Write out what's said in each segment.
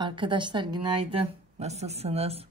Arkadaşlar günaydın. Nasılsınız?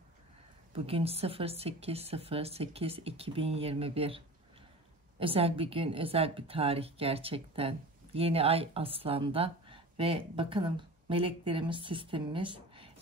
Bugün 08.08.2021. Özel bir gün, özel bir tarih gerçekten. Yeni ay Aslan'da ve bakınım meleklerimiz, sistemimiz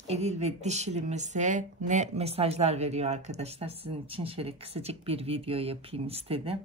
eril ve dişilimize ne mesajlar veriyor arkadaşlar. Sizin için şöyle kısacık bir video yapayım istedim.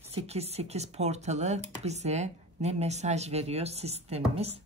88 portalı bize ne mesaj veriyor sistemimiz.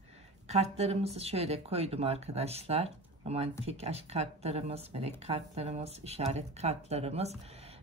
Kartlarımızı şöyle koydum arkadaşlar. Romantik aşk kartlarımız, melek kartlarımız, işaret kartlarımız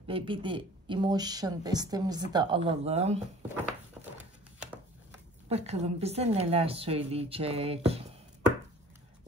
ve bir de emotion destemizi de alalım. Bakalım bize neler söyleyecek.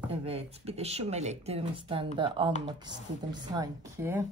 Evet, bir de şu meleklerimizden de almak istedim sanki.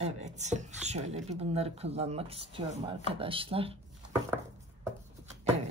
Evet, şöyle bir bunları kullanmak istiyorum arkadaşlar.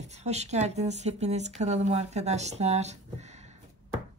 Evet, hoş geldiniz hepiniz kanalıma arkadaşlar.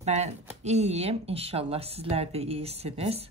Ben iyiyim. İnşallah sizler de iyisiniz.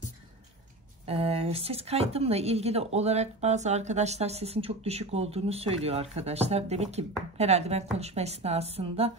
Ee, ses kaydımla ilgili olarak bazı arkadaşlar sesin çok düşük olduğunu söylüyor arkadaşlar. Demek ki herhalde ben konuşma esnasında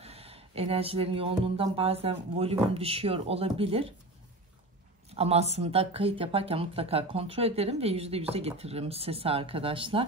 enerjilerin yoğunluğundan bazen volümüm düşüyor olabilir. Ama aslında kayıt yaparken mutlaka kontrol ederim ve yüzde yüze getiririm sesi arkadaşlar.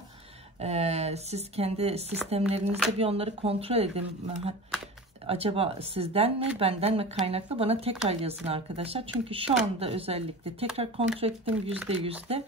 Ee, siz kendi sistemlerinizde bir onları kontrol edin. Acaba sizden mi benden mi kaynaklı bana tekrar yazın arkadaşlar. Çünkü şu anda özellikle tekrar kontrol ettim yüzde yüzde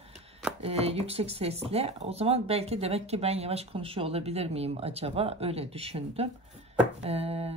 e, yüksek sesle. O zaman belki demek ki ben yavaş konuşuyor olabilir miyim acaba öyle düşündüm. Ee,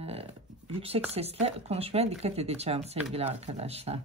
yüksek sesle konuşmaya dikkat edeceğim sevgili arkadaşlar.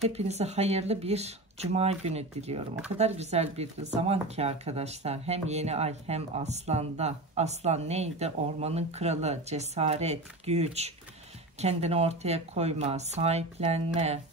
Hepinize hayırlı bir cuma günü diliyorum. O kadar güzel bir zaman ki arkadaşlar. Hem yeni ay hem aslanda. Aslan neydi? Ormanın kralı, cesaret, güç, kendini ortaya koyma, sahiplenme,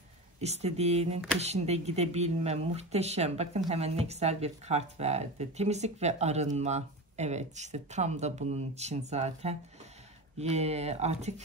istediğinin peşinde gidebilme, muhteşem. Bakın hemen ne güzel bir kart verdi. Temizlik ve arınma. Evet işte tam da bunun için zaten. Ee, artık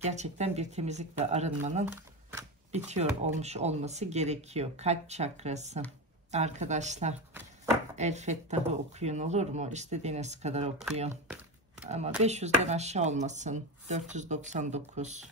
gerçekten bir temizlik ve arınmanın bitiyor olmuş olması gerekiyor. Kalp çakrası. Arkadaşlar El Fettah'ı okuyun olur mu? İstediğiniz kadar okuyun. Ama 500'den aşağı olmasın. 499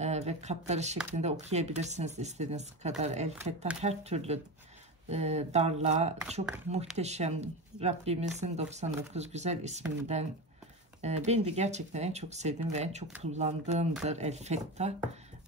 ee, ve katları şeklinde okuyabilirsiniz istediğiniz kadar. El Fettah her türlü e, darlığa çok muhteşem Rabbimizin 99 güzel isminden e, benim de gerçekten en çok sevdiğim ve en çok kullandığımdır El Fettah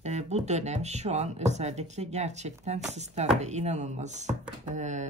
e, bu dönem şu an özellikle gerçekten sistemde inanılmaz e,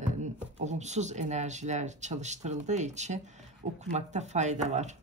olumsuz enerjiler çalıştırıldığı için okumakta fayda var.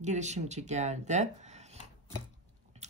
Girişimci geldi.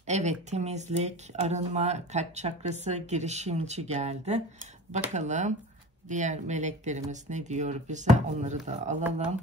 Evet temizlik, arınma, kalp çakrası, girişimci geldi. Bakalım diğer meleklerimiz ne diyor bize onları da alalım.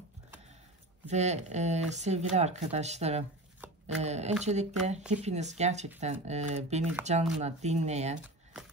Ve e, sevgili arkadaşlarım ee, öncelikle hepiniz gerçekten e, beni canla dinleyen,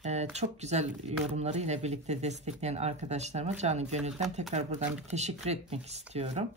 e, çok güzel yorumlarıyla birlikte destekleyen arkadaşlarıma canı gönülden tekrar buradan bir teşekkür etmek istiyorum.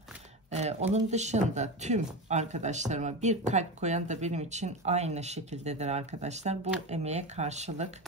Ee, onun dışında tüm arkadaşlarıma bir kalp koyan da benim için aynı şekildedir arkadaşlar. Bu emeğe karşılık,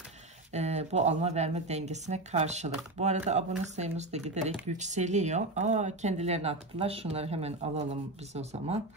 e, bu alma verme dengesine karşılık. Bu arada abone sayımız da giderek yükseliyor. Aa kendilerini attılar. Şunları hemen alalım biz o zaman.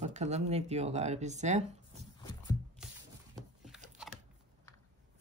Bakalım ne diyorlar bize.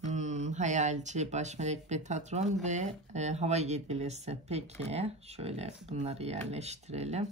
Hmm, hayalci, başmelek, betatron ve e, hava yedilisi. Peki şöyle bunları yerleştirelim.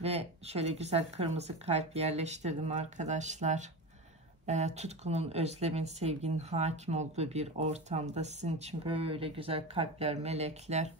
Ve şöyle güzel kırmızı kalp yerleştirdim arkadaşlar. E, tutkunun, özlemin, sevginin hakim olduğu bir ortamda sizin için böyle güzel kalpler, melekler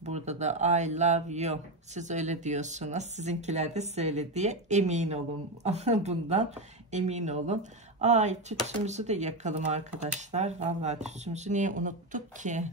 Burada da I love you. Siz öyle diyorsunuz. Sizinkiler de söyle emin olun. Bundan emin olun. Ay tütsümüzü de yakalım arkadaşlar. Vallahi tütsümüzü niye unuttuk ki?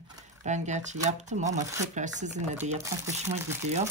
Ben gerçi yaptım ama tekrar sizinle de yapmak hoşuma gidiyor.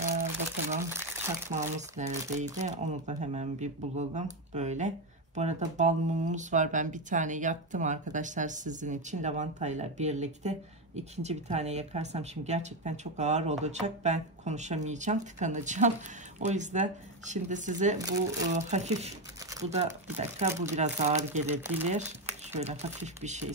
Ee, bakalım çakmağımız neredeydi? Onu da hemen bir bulalım. Böyle. Bu arada bal mumumuz var. Ben bir tane yaktım arkadaşlar sizin için lavantayla birlikte ikinci bir tane yakarsam şimdi gerçekten çok ağır olacak. Ben konuşamayacağım, tıkanacağım. O yüzden şimdi size bu e, hafif, bu da bir dakika bu biraz ağır gelebilir. Şöyle hafif bir şey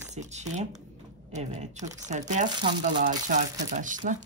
seçeyim. Evet çok güzel. Beyaz sandal ağacı arkadaşlar.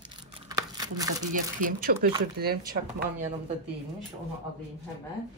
Bunu da bir yakayım. Çok özür dilerim çakmam yanımda değilmiş. Onu alayım hemen.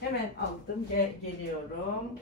Hemen aldım ve geliyorum.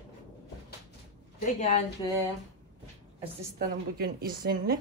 Ve geldim. Asistanım bugün izinli.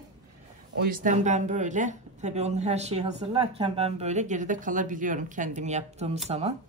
O yüzden ben böyle tabii onun her şeyi hazırlarken ben böyle geride kalabiliyorum kendim yaptığım zaman.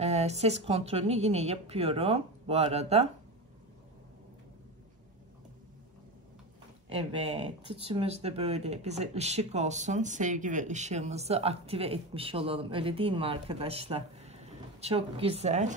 Ee, ses kontrolünü yine yapıyorum bu arada. Evet, tütsümüz de böyle bize ışık olsun. Sevgi ve ışığımızı aktive etmiş olalım. Öyle değil mi arkadaşlar? Çok güzel.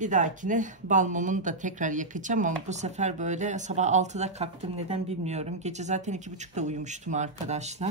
Bir dahakine bal mumunu da tekrar yakacağım ama bu sefer böyle sabah 6'da kalktım. Neden bilmiyorum. Gece zaten 2.30'da uyumuştum arkadaşlar.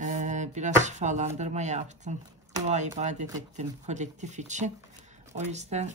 Ee, biraz şifalandırma yaptım. Dua ibadet ettim kolektif için. O yüzden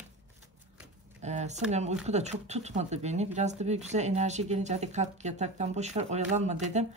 ee, sanıyorum uyku da çok tutmadı beni. Biraz da bir güzel enerji gelince hadi kalk yataktan boş ver oyalanma dedim.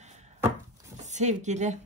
Sevgili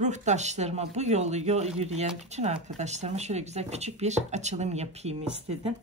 ruhtaşlarıma bu yolu yol yürüyen bütün arkadaşlarıma şöyle güzel küçük bir açılım yapayım istedim.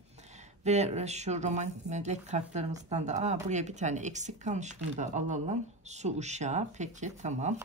Ve şu romantik melek kartlarımızdan da aa, buraya bir tane eksik kalmış bunu da alalım. Su uşağı peki tamam.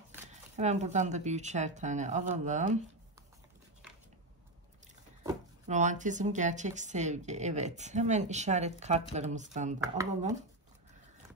Hemen buradan da bir üçer tane alalım. Romantizm, gerçek sevgi. Evet. Hemen işaret kartlarımızdan da alalım.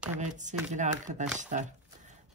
Evet sevgili arkadaşlar.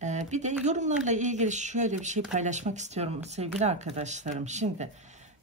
Ee, bir de yorumlarla ilgili şöyle bir şey paylaşmak istiyorum sevgili arkadaşlarım. Şimdi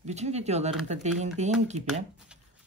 bütün videolarımda değindiğim gibi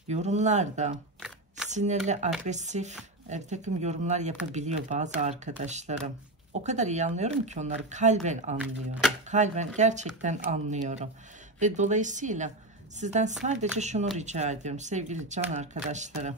yorumlarda sinirli, agresif bir takım yorumlar yapabiliyor bazı arkadaşlarım. O kadar iyi anlıyorum ki onları kalben anlıyorum. Kalben gerçekten anlıyorum. Ve dolayısıyla Sizden sadece şunu rica ediyorum sevgili can arkadaşlarım.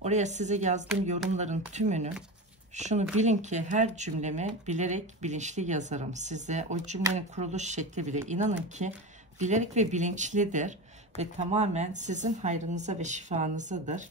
Oraya size yazdığım yorumların tümünü şunu bilin ki her cümlemi bilerek bilinçli yazarım size. O cümlenin kuruluş şekli bile inanın ki bilerek ve bilinçlidir ve tamamen sizin hayrınıza ve şifanızadır.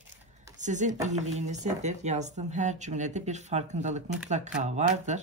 Sizin iyiliğinizedir. Yazdığım her cümlede bir farkındalık mutlaka vardır.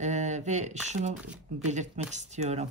Ee, ve şunu belirtmek istiyorum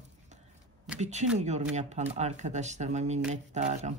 bütün yorum yapan arkadaşlarıma minnettarım.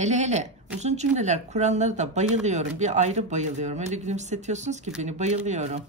Hele hele uzun cümleler kuranları da bayılıyorum. Bir ayrı bayılıyorum. Öyle gülümsetiyorsunuz ki beni bayılıyorum.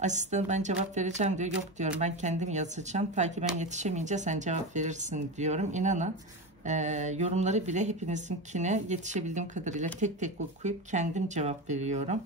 Asistan ben cevap vereceğim diyor. Yok diyorum ben kendim yazacağım. Ta ki ben yetişemeyince sen cevap verirsin diyorum. İnanın e, yorumları bile hepinizinkine yetişebildiğim kadarıyla tek tek okuyup kendim cevap veriyorum.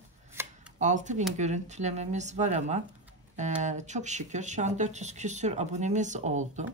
6000 görüntülememiz var ama e, çok şükür şu an 400 küsür abonemiz oldu.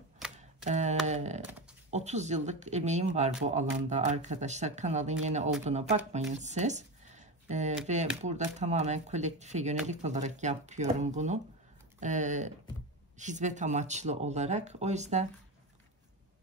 30 ee, yıllık emeğim var bu alanda arkadaşlar. Kanalın yeni olduğuna bakmayın siz. Ee, ve burada tamamen kolektife yönelik olarak yapıyorum bunu. Ee, hizmet amaçlı olarak. O yüzden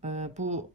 e, bu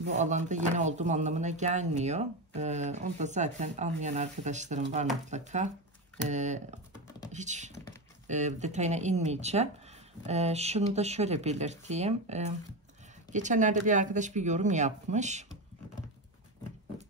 bu alanda yeni olduğum anlamına gelmiyor. onu da zaten anlayan arkadaşlarım var mutlaka. hiç e, detayına inmeyeceğim. E, şunu da şöyle belirteyim. E, geçenlerde bir arkadaş bir yorum yapmış.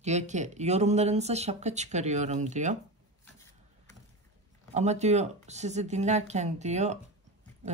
Diyor ki yorumlarınıza şapka çıkarıyorum diyor. Ama diyor sizi dinlerken diyor e,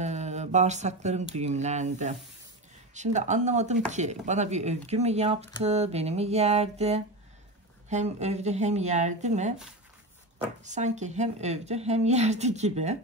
bağırsaklarım düğümlendi. Şimdi anlamadım ki bana bir övgü mü yaptı, beni mi yerdi? Hem övdü hem yerdi mi? Sanki hem övdü hem yerdi gibi.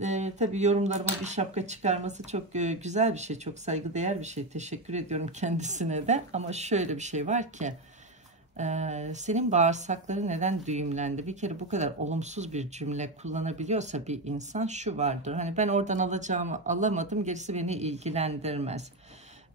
E, tabii yorumlarıma bir şapka çıkarması çok e, güzel bir şey, çok saygıdeğer bir şey. Teşekkür ediyorum kendisine de. Ama şöyle bir şey var ki, e, senin bağırsakları neden düğümlendi? Bir kere bu kadar olumsuz bir cümle kullanabiliyorsa bir insan şu vardır. Hani ben oradan alacağımı alamadım, gerisi beni ilgilendirmez.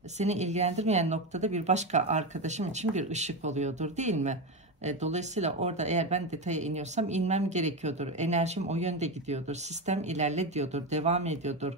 Seni ilgilendirmeyen noktada bir başka arkadaşım için bir ışık oluyordur değil mi? E, dolayısıyla orada eğer ben detaya iniyorsam inmem gerekiyordur. Enerjim o yönde gidiyordur. Sistem ilerle diyordur, devam ediyordur.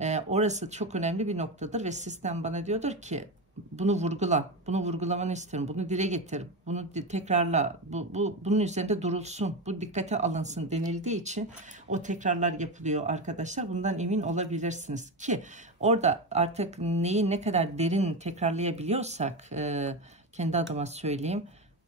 E, orası çok önemli bir noktadır ve sistem bana diyordur ki bunu vurgula, bunu vurgulamanı istiyorum, bunu dile getir, bunu tekrarla, bu, bu, bunun üzerinde durulsun, bu dikkate alınsın denildiği için o tekrarlar yapılıyor arkadaşlar. Bundan emin olabilirsiniz ki orada artık neyi ne kadar derin tekrarlayabiliyorsak e, kendi adıma söyleyeyim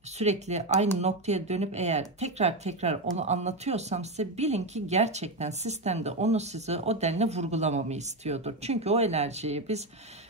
sürekli aynı noktaya dönüp eğer tekrar tekrar onu anlatıyorsam size bilin ki gerçekten sistemde onu size o denli vurgulamamı istiyordur. Çünkü o enerjiyi biz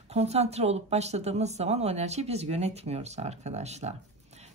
konsantre olup başladığımız zaman o enerjiyi biz yönetmiyoruz arkadaşlar.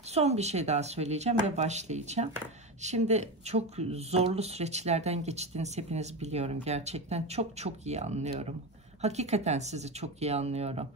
Son bir şey daha söyleyeceğim ve başlayacağım. Şimdi çok zorlu süreçlerden geçtiğiniz hepiniz biliyorum. Gerçekten çok çok iyi anlıyorum. Hakikaten sizi çok iyi anlıyorum.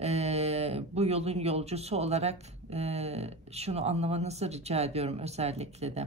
e, bu yolun yolcusu olarak e, şunu anlamanızı rica ediyorum özellikle de.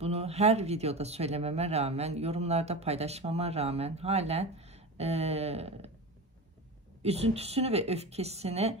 Bunu her videoda söylememe rağmen, yorumlarda paylaşmama rağmen halen e, üzüntüsünü ve öfkesini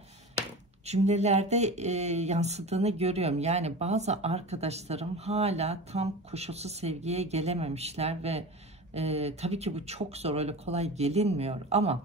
cümlelerde e, yansıdığını görüyorum. Yani bazı arkadaşlarım hala tam koşulsuz sevgiye gelememişler ve e, tabii ki bu çok zor öyle kolay gelinmiyor ama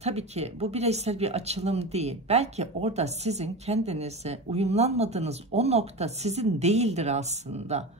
tabii ki bu bireysel bir açılım değil. Belki orada sizin kendinize uyumlanmadığınız o nokta sizin değildir aslında.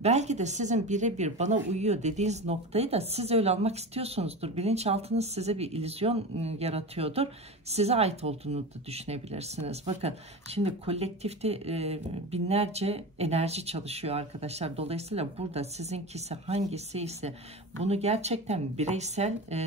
Belki de sizin birebir bana uyuyor dediğiniz noktayı da siz öyle almak istiyorsunuzdur. Bilinçaltınız size bir illüzyon ıı, yaratıyordur. Size ait olduğunu da düşünebilirsiniz. Bakın şimdi kolektifte e, binlerce enerji çalışıyor arkadaşlar. Dolayısıyla burada sizinkisi hangisi ise bunu gerçekten bireysel e,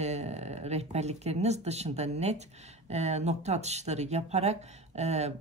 rehberlikleriniz dışında net nokta atışları yaparak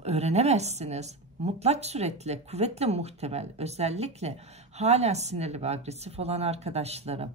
öğrenemezsiniz mutlak suretle, kuvvetle muhtemel özellikle hala sinirli ve agresif olan arkadaşlarım.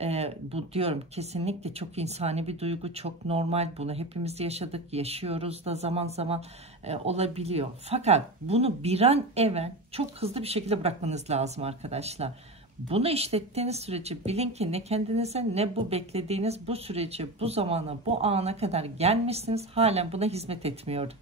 E, bu diyorum kesinlikle çok insani bir duygu çok normal. Bunu hepimiz yaşadık yaşıyoruz da zaman zaman e, olabiliyor. Fakat bunu bir an evvel çok hızlı bir şekilde bırakmanız lazım arkadaşlar. Bunu işlettiğiniz sürece bilin ki ne kendinize ne bu beklediğiniz bu süreci bu zamana bu ana kadar gelmişsiniz. Halen buna hizmet etmiyor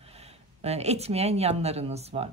e, etmeyen yanlarınız var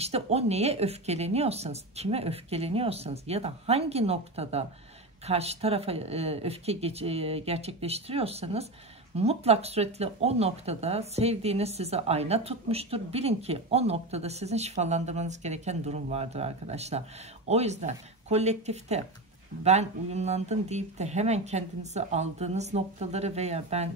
işte o neye öfkeleniyorsanız, kime öfkeleniyorsanız ya da hangi noktada karşı tarafa e, öfke e, gerçekleştiriyorsanız mutlak suretle o noktada sevdiğiniz size ayna tutmuştur. Bilin ki o noktada sizin şifalandırmanız gereken durum vardır arkadaşlar. O yüzden kolektifte ben uyumlandım deyip de hemen kendinizi aldığınız noktaları veya ben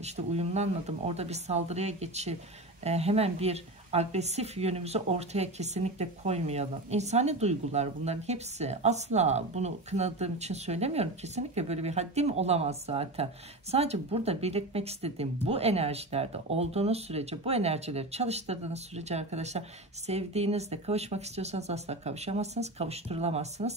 işte uyumlanmadım orada bir saldırıya geçip e, hemen bir agresif yönümüzü ortaya kesinlikle koymayalım. İnsani duygular bunların hepsi. Asla bunu kınadığım için söylemiyorum. Kesinlikle böyle bir haddim olamaz zaten. Sadece burada belirtmek istediğim bu enerjilerde olduğunuz sürece, bu enerjileri çalıştırdığınız sürece arkadaşlar sevdiğinizle kavuşmak istiyorsanız asla kavuşamazsınız. Kavuşturulamazsınız.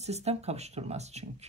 Sistem kavuşturmaz çünkü.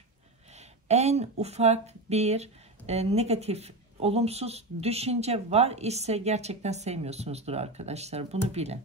En ufak bir e, negatif olumsuz düşünce var ise gerçekten sevmiyorsunuzdur arkadaşlar. Bunu bilin.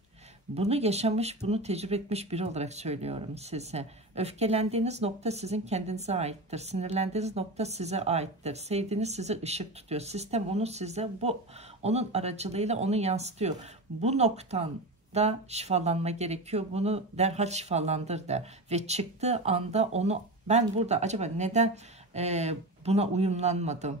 Bunu yaşamış, bunu tecrübe etmiş biri olarak söylüyorum size. Öfkelendiğiniz nokta sizin kendinize aittir. Sinirlendiğiniz nokta size aittir. Sevdiğiniz size ışık tutuyor. Sistem onu size bu onun aracılığıyla onu yansıtıyor. Bu noktan da şifalanma gerekiyor. Bunu derhal şifalandır der. Ve çıktığı anda onu ben burada acaba neden e, buna uyumlanmadım?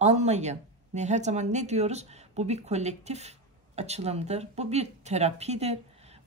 Almayın. Ne, her zaman ne diyoruz? Bu bir kolektif açılımdır. Bu bir terapidir.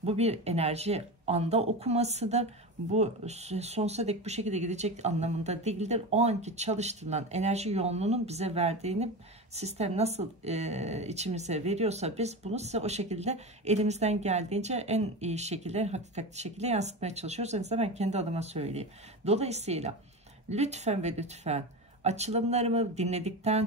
Bu bir enerji anda okumasıdır. Bu sonsuza dek bu şekilde gidecek anlamında değildir. O anki çalıştırılan enerji yoğunluğunun bize verdiğini sistem nasıl e, içimize veriyorsa biz bunu size o şekilde elimizden geldiğince en iyi şekilde, hakikatli şekilde yansıtmaya çalışıyoruz. En ben kendi adıma söyleyeyim. Dolayısıyla lütfen ve lütfen Açılımlarımı dinledikten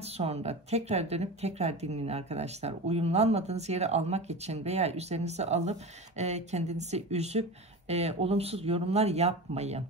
sonra tekrar dönüp tekrar dinleyin arkadaşlar. Uyumlanmadığınız yere almak için veya üzerinize alıp e, kendinizi üzüp e, olumsuz yorumlar yapmayın.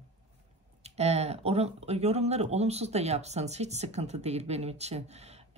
E, or, yorumları olumsuz da yapsanız hiç sıkıntı değil benim için.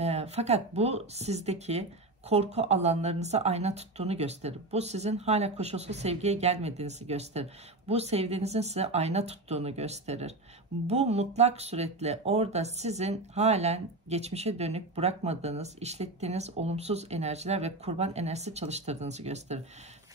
E, fakat bu sizdeki korku alanlarınıza ayna tuttuğunu gösterir. Bu sizin hala koşulsuz sevgiye gelmediğinizi gösterir. Bu sevdiğinizin size ayna tuttuğunu gösterir. Bu mutlak suretle orada sizin halen geçmişe dönük bırakmadığınız, işlettiğiniz olumsuz enerjiler ve kurban enerjisi çalıştırdığınızı gösterir.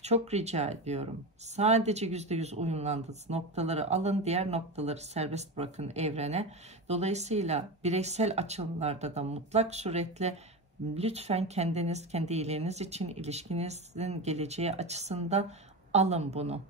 Çok rica ediyorum. Sadece %100 uyumlandığınız noktaları alın. Diğer noktaları serbest bırakın evrene. Dolayısıyla bireysel açılımlarda da mutlak suretle lütfen kendiniz, kendi iyiliğiniz için ilişkinizin geleceği açısından alın bunu.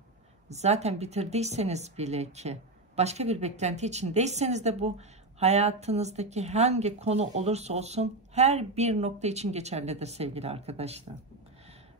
Zaten bitirdiyseniz bile ki başka bir beklenti içindeyseniz de bu hayatınızdaki hangi konu olursa olsun her bir nokta için geçerlidir sevgili arkadaşlar.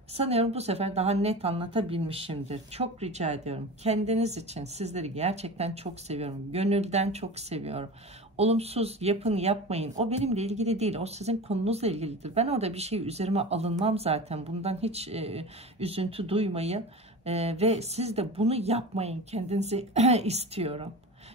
Sanıyorum bu sefer daha net anlatabilmişimdir. Çok rica ediyorum. Kendiniz için sizleri gerçekten çok seviyorum. Gönülden çok seviyorum olumsuz yapın yapmayın. O benimle ilgili değil o sizin konunuzla ilgilidir. Ben orada bir şey üzerime alınmam zaten. Bundan hiç e, üzüntü duymayın. E, ve siz de bunu yapmayın. Kendinizi istiyorum.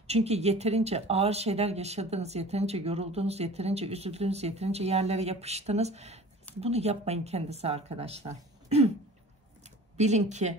Çünkü yeterince ağır şeyler yaşadınız yeterince yoruldunuz yeterince üzüldünüz yeterince yerlere yapıştınız. Bunu yapmayın kendisi arkadaşlar. Bilin ki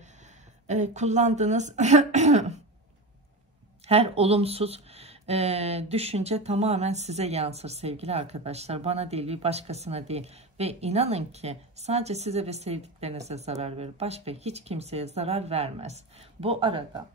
e, kullandığınız her olumsuz e, düşünce tamamen size yansır sevgili arkadaşlar. Bana değil bir başkasına değil. Ve inanın ki sadece size ve sevdiklerinize zarar verir. Başka hiç kimseye zarar vermez. Bu arada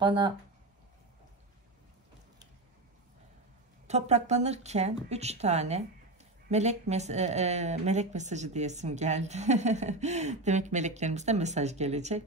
bana topraklanırken 3 tane melek mes e, e, melek mesajı diyesim geldi. Demek meleklerimizde mesaj gelecek.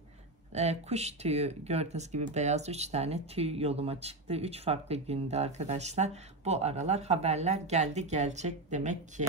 E, kuş tüyü gördüğünüz gibi beyaz 3 tane tüy yoluma çıktı. 3 farklı günde arkadaşlar. Bu aralar haberler geldi gelecek demek ki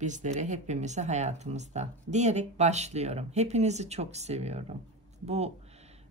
bizlere hepimizi hayatımızda diyerek başlıyorum. Hepinizi çok seviyorum. Bu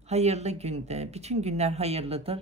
hayırlı günde bütün günler hayırlıdır.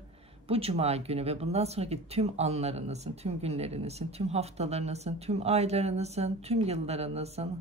Bu cuma günü ve bundan sonraki tüm anlarınızın, tüm günlerinizin, tüm haftalarınızın, tüm aylarınızın, tüm yıllarınızın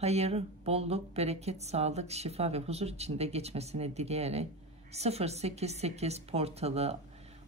hayır, bolluk, bereket, sağlık, şifa ve huzur içinde geçmesini dileyerek 088 portalı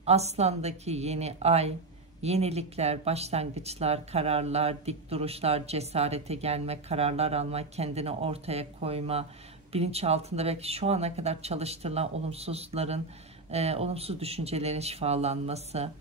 Aslan'daki yeni ay, yenilikler, başlangıçlar, kararlar, dik duruşlar, cesarete gelme, kararlar alma, kendini ortaya koyma, bilinç altında belki şu ana kadar çalıştırılan olumsuzların, e, olumsuz düşüncelerin şifalanması,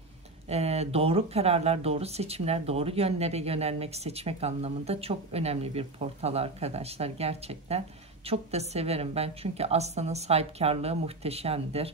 e, doğru kararlar, doğru seçimler, doğru yönlere yönelmek, seçmek anlamında çok önemli bir portal arkadaşlar. Gerçekten çok da severim ben. Çünkü aslanın sahipkarlığı muhteşemdir.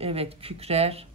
Evet kükrer,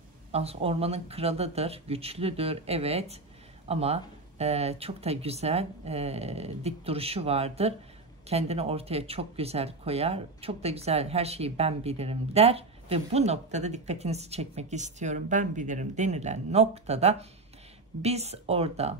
ormanın kralıdır, güçlüdür, evet. Ama e, çok da güzel e, dik duruşu vardır. Kendini ortaya çok güzel koyar. Çok da güzel her şeyi ben bilirim der ve bu noktada dikkatinizi çekmek istiyorum. Ben bilirim denilen noktada biz orada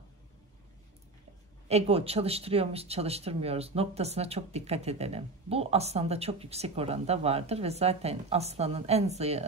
ego çalıştırıyormuş çalıştırmıyoruz noktasına çok dikkat edelim. Bu aslanda çok yüksek oranda vardır ve zaten aslanın en e,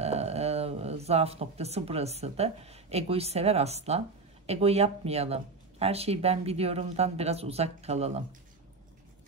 zaaf noktası burasıdır. Egoyu sever aslan. Ego yapmayalım. Her şeyi ben biliyorumdan biraz uzak kalalım.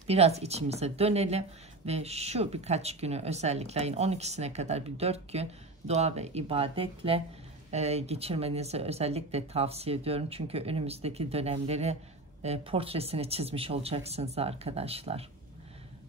Biraz içimize dönelim ve şu birkaç günü özellikle ayın 12'sine kadar bir 4 gün dua ve ibadetle e, geçirmenizi özellikle tavsiye ediyorum. Çünkü önümüzdeki dönemleri e, portresini çizmiş olacaksınız arkadaşlar.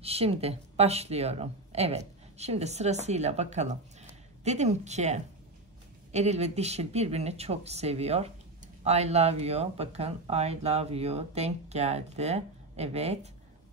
Şimdi başlıyorum. Evet. Şimdi sırasıyla bakalım. Dedim ki eril ve dişil birbirini çok seviyor. I love you. Bakın I love you. Denk geldi. Evet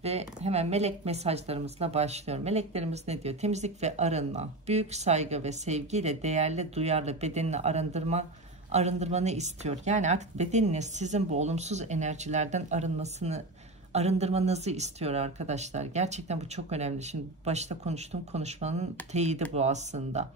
ve hemen melek mesajlarımızla başlıyorum. Meleklerimiz ne diyor? Temizlik ve arınma, büyük saygı ve sevgiyle değerli, duyarlı bedenini arındırma, arındırmanı istiyor. Yani artık bedeniniz sizin bu olumsuz enerjilerden arınmasını, arındırmanızı istiyor arkadaşlar. Gerçekten bu çok önemli. Şimdi başta konuştuğum konuşmanın teyidi bu aslında.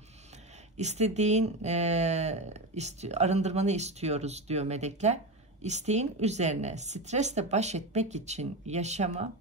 İstediğin e, isti, arındırmanı istiyoruz diyor melekler. İsteğin üzerine stresle baş etmek için yaşama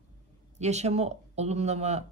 yaşamı olumlama,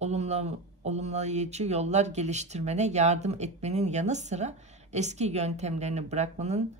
olumlama, olumlayıcı yollar geliştirmene yardım etmenin yanı sıra eski yöntemlerini bırakmanın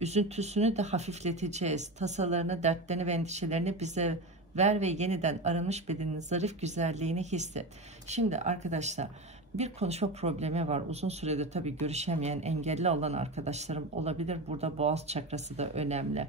üzüntüsünü de hafifleteceğiz. Tasalarını, dertlerini ve endişelerini bize ver ve yeniden arınmış bedenin zarif güzelliğini hisset. Şimdi arkadaşlar bir konuşma problemi var. Uzun süredir tabii görüşemeyen, engelli olan arkadaşlarım olabilir. Burada boğaz çakrası da önemli.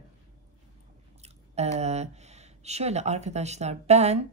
Ee, Şöyle arkadaşlar ben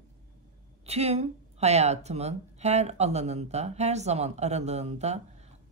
tüm hayatımın her alanında, her zaman aralığında,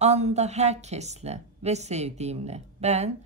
anda herkesle ve sevdiğimle ben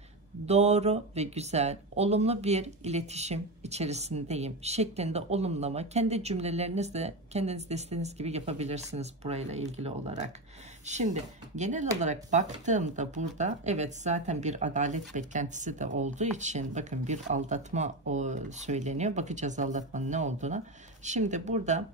doğru ve güzel, olumlu bir iletişim içerisindeyim şeklinde olumlama kendi cümlelerinizle kendiniz de istediğiniz gibi yapabilirsiniz burayla ilgili olarak. Şimdi genel olarak baktığımda burada evet zaten bir adalet beklentisi de olduğu için bakın bir aldatma o söyleniyor. Bakacağız aldatmanın ne olduğuna. Şimdi burada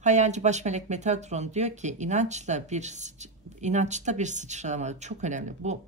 hayalci baş melek Metatron diyor ki inançla bir inançta bir sıçrama çok önemli. Bu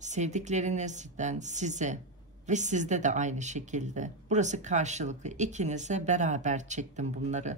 sevdiklerinizden size ve sizde de aynı şekilde. Burası karşılıklı. İkinize beraber çektim bunları.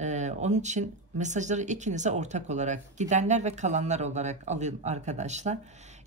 Ee, onun için mesajları ikinize ortak olarak gidenler ve kalanlar olarak alın arkadaşlar.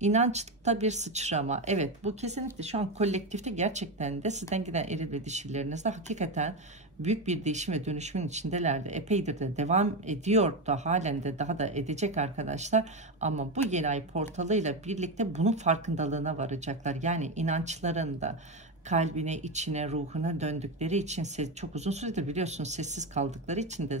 İnançta bir sıçrama. Evet bu kesinlikle şu an kolektifte gerçekten de sizden giden eril ve dişillerinizde hakikaten büyük bir değişim ve dönüşümün içindelerdi. Epeydir de devam ediyor da halen de daha da edecek arkadaşlar. Ama bu yeni ay portalıyla birlikte bunun farkındalığına varacaklar. Yani inançlarında, kalbine, içine, ruhuna döndükleri için çok uzun süredir biliyorsunuz sessiz kaldıkları için de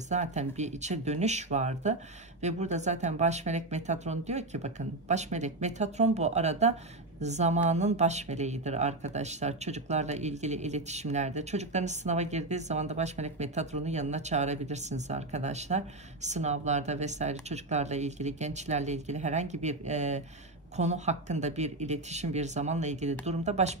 zaten bir içe dönüş vardı. Ve burada zaten baş melek Metatron diyor ki bakın baş melek Metatron bu arada zamanın baş meleğidir arkadaşlar. Çocuklarla ilgili iletişimlerde. Çocuklarınız sınava girdiği zaman da baş melek Metatron'u yanına çağırabilirsiniz arkadaşlar. Sınavlarda vesaire çocuklarla ilgili, gençlerle ilgili herhangi bir e, konu hakkında bir iletişim, bir zamanla ilgili durumda baş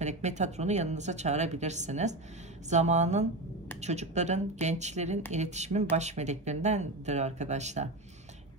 melek Metatron'u yanınıza çağırabilirsiniz. Zamanın, çocukların, gençlerin iletişimin baş meleklerindendir arkadaşlar.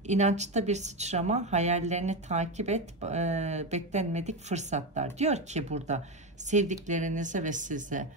İnançta bir sıçrama, hayallerini takip et, e, beklenmedik fırsatlar. Diyor ki burada sevdiklerinize ve size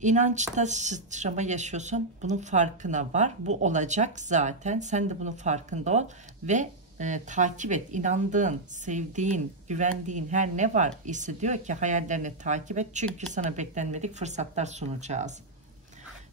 inançta sıçrama yaşıyorsun. Bunun farkına var. Bu olacak zaten. Sen de bunun farkında ol ve e, takip et. inandığın, sevdiğin, güvendiğin her ne var ise diyor ki hayallerini takip et. Çünkü sana beklenmedik fırsatlar sunacağız.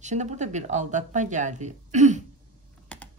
Şimdi burada bir aldatma geldi.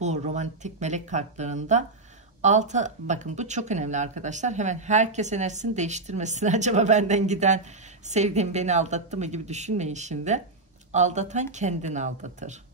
bu romantik melek kartlarında altı bakın bu çok önemli arkadaşlar. Hemen herkes enerjisini değiştirmesin. Acaba benden giden sevdiğim beni aldattı mı gibi düşünmeyin şimdi. Aldatan kendini aldatır.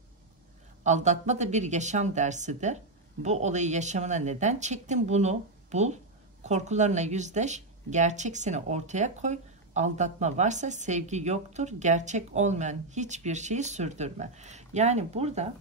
Aldatma da bir yaşam dersidir bu olayı yaşamına neden çektin bunu bul. Korkularına yüzleş. Gerçeksini ortaya koy. Aldatma varsa sevgi yoktur. Gerçek olmayan hiçbir şeyi sürdürme. Yani burada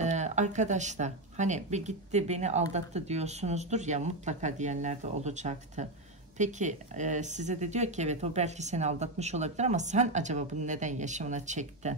e, arkadaşlar hani bir gitti beni aldattı diyorsunuzdur ya mutlaka diyenler de olacaktı. Peki e, size de diyor ki evet o belki seni aldatmış olabilir ama sen acaba bunu neden yaşamına çektin?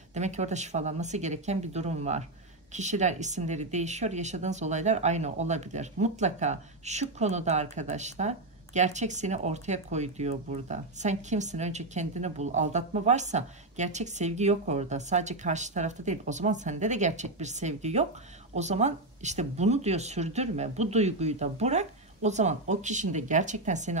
Demek ki orada şifalanması gereken bir durum var. Kişiler isimleri değişiyor. Yaşadığınız olaylar aynı olabilir. Mutlaka şu konuda arkadaşlar gerçek seni ortaya koy diyor burada. Sen kimsin? Önce kendini bul. Aldatma varsa gerçek sevgi yok orada. Sadece karşı tarafta değil. O zaman sende de gerçek bir sevgi yok. O zaman işte bunu diyor sürdürme. Bu duyguyu da bırak. O zaman o kişinin de gerçekten seni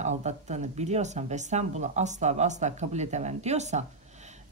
aldattığını biliyorsan ve sen bunu asla ve asla kabul edemem diyorsan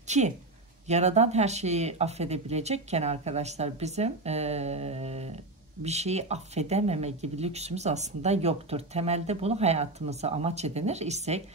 ki Yaradan her şeyi affedebilecekken arkadaşlar bizim ee, bir şeyi affedememe gibi lüksümüz aslında yoktur. Temelde bunu hayatımıza amaç edinir isek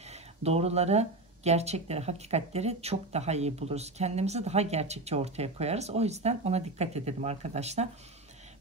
doğruları, gerçekleri, hakikatleri çok daha iyi buluruz. Kendimizi daha gerçekçi ortaya koyarız. O yüzden ona dikkat edelim arkadaşlar.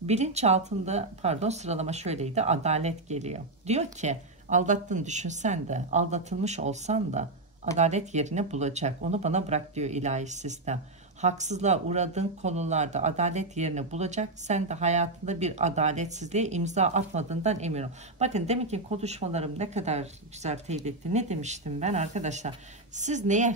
Bilinç altında pardon sıralama şöyleydi. Adalet geliyor. Diyor ki aldattığını düşünsen de aldatılmış olsan da adalet yerini bulacak. Onu bana bırak diyor ilahi sistem. Haksızlığa uğradığın konularda adalet yerini bulacak. Sen de hayatında bir adaletsizliğe imza atmadığından emin ol. Bakın demek ki konuşmalarım ne kadar güzel teyit etti. Ne demiştim ben arkadaşlar? Siz neye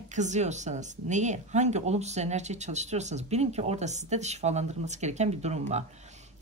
kızıyorsanız, neyi, hangi olumsuz enerjiyi çalıştırıyorsanız bilin ki orada sizde de şifalandırılması gereken bir durum var.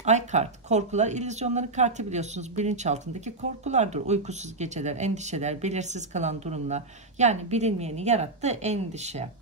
Ay kart, korkular, illüzyonların kartı biliyorsunuz bilinç altındaki korkulardır. Uykusuz geceler, endişeler, belirsiz kalan durumlar. Yani bilinmeyeni yarattığı endişe.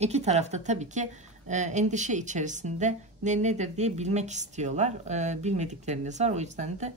İki tarafta tabii ki e, endişe içerisinde ne nedir diye bilmek istiyorlar. E, bilmedikleriniz var. O yüzden de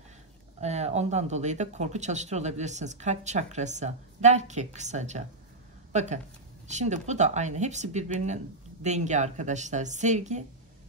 e, ondan dolayı da korku çalıştırıyor olabilirsiniz. Kalp çakrası der ki kısaca. Bakın şimdi bu da aynı. Hepsi birbirinin denge arkadaşlar. Sevgi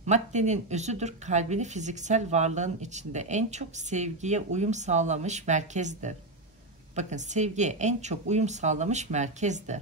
Maddenin özüdür, kalbini fiziksel varlığın içinde en çok sevgiye uyum sağlamış merkezdir. Bakın sevgiye en çok uyum sağlamış merkezdir.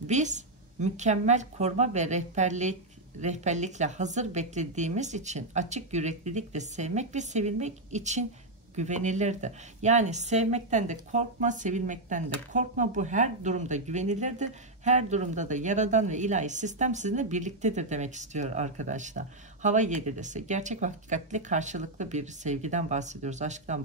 Biz mükemmel koruma ve rehberlik, rehberlikle hazır beklediğimiz için açık yüreklilikle sevmek ve sevilmek için güvenilirdir. Yani sevmekten de korkma, sevilmekten de korkma. Bu her durumda güvenilirdir. Her durumda da yaradan ve ilahi sistem sizinle birliktedir demek istiyor arkadaşlar. Hava yedilisi. Gerçek ve hakikatli karşılıklı bir sevgiden bahsediyoruz. Aşktan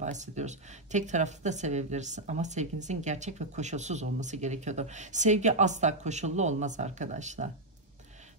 bahsediyoruz. Tek taraflı da sevebiliriz. Ama sevginizin gerçek ve koşulsuz olması gerekiyordur. Sevgi asla koşullu olmaz arkadaşlar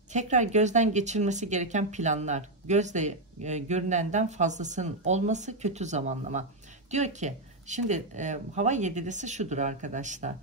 tekrar gözden geçirmesi gereken planlar, gözle e, görünenden fazlasının olması kötü zamanlama. Diyor ki şimdi e, hava yedilisi şudur arkadaşlar.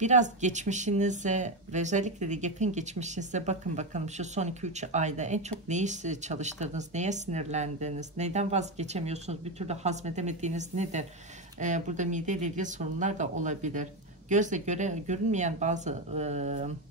Biraz geçmişinize ve özellikle de yakın geçmişinize bakın bakalım şu son 2-3 ayda en çok neyi çalıştırdınız, neye sinirlendiniz, neyden vazgeçemiyorsunuz, bir türlü hazmedemediğiniz nedir? Ee, burada mide ile ilgili sorunlar da olabilir gözle göre görünmeyen bazı e,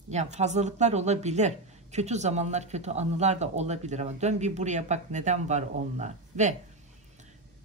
yani fazlalıklar olabilir. Kötü zamanlar, kötü anılar da olabilir ama dön bir buraya bak neden var onlar. Ve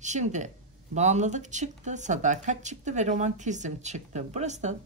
şimdi bağımlılık çıktı, sadakat çıktı ve romantizm çıktı. Burası da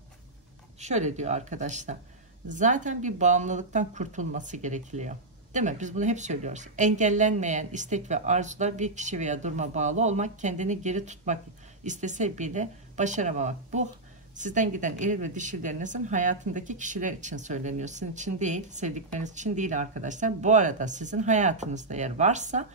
şöyle diyor arkadaşlar. Zaten bir bağımlılıktan kurtulması gerekiyor. Değil mi? Biz bunu hep söylüyoruz. Engellenmeyen istek ve arzular bir kişi veya duruma bağlı olmak, kendini geri tutmak istese bile başaramamak. Bu sizden giden eril ve dişilerinizin hayatındaki kişiler için söyleniyor. Sizin için değil, sevdikleriniz için değil arkadaşlar. Bu arada sizin hayatınızda yer varsa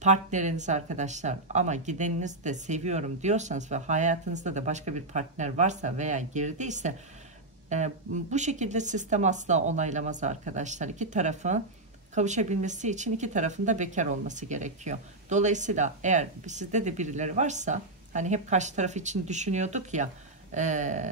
partneriniz arkadaşlar ama gideniniz de seviyorum diyorsanız ve hayatınızda da başka bir partner varsa veya girdiyse e, bu şekilde sistem asla onaylamaz arkadaşlar. İki tarafı kavuşabilmesi için iki tarafında bekar olması gerekiyor. Dolayısıyla eğer sizde de birileri varsa hani hep karşı taraf için düşünüyorduk ya e,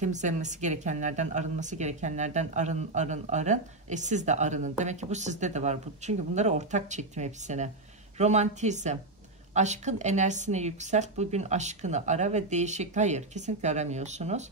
temizlenmesi gerekenlerden arınması gerekenlerden arın arın arın. E, siz de arının. Demek ki bu sizde de var bu. Çünkü bunları ortak çektim hepsine. Romantizm. Aşkın enerjisine yükselt. Bugün aşkını ara ve değişik hayır kesinlikle aramıyorsunuz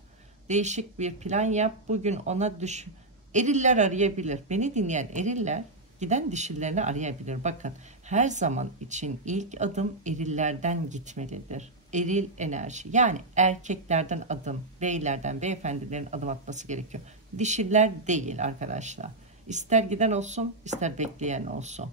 değişik bir plan yap bugün ona düş eriller arayabilir beni dinleyen eriller giden dişillerini arayabilir bakın her zaman için ilk adım erillerden gitmelidir eril enerji. Yani erkeklerden adım, beylerden, beyefendilerin adım atması gerekiyor. Dişiler değil arkadaşlar. İster giden olsun, ister bekleyen olsun.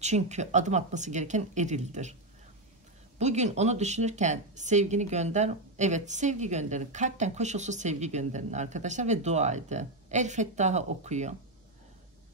Çünkü adım atması gereken erildir. Bugün onu düşünürken sevgini gönder. Evet sevgi gönderin. Kalpten koşulsuz sevgi gönderin arkadaşlar ve dua edin. El Fettah'ı okuyun.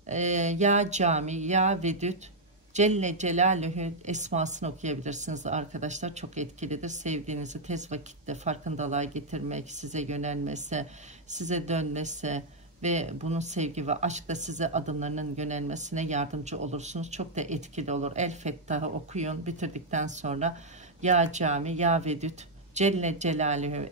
Ee, ya cami, ya vedüt, Celle Celaluhu esmasını okuyabilirsiniz arkadaşlar. Çok etkilidir. Sevdiğinizi tez vakitte farkındalığa getirmek, size yönelmesi, size dönmesi ve bunun sevgi ve aşkla size adımlarının yönelmesine yardımcı olursunuz. Çok da etkili olur. El Fettah'ı okuyun. Bitirdikten sonra Ya Cami, Ya Vedüt, Celle Celaluhu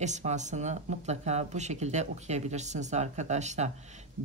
esmasını mutlaka bu şekilde okuyabilirsiniz arkadaşlar.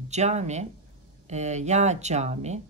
Cami, e, Ya Cami,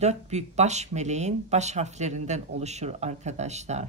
dört büyük baş meleğin baş harflerinden oluşur arkadaşlar.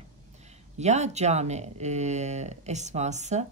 Ya cami e, esması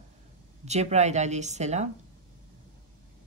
Cebrail aleyhisselam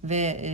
ve e,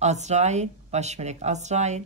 Azrail, baş melek Azrail,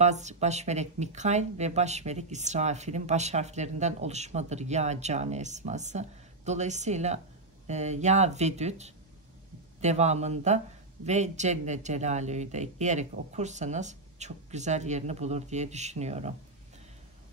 baş, baş melek Mikail ve baş melek İsrafil'in baş harflerinden oluşmadır ya cami esması. Dolayısıyla e, ya vedüt devamında ve Celle Celaluhu'yu da ekleyerek okursanız çok güzel yerini bulur diye düşünüyorum.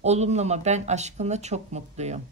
Olumlama ben aşkınla çok mutluyum.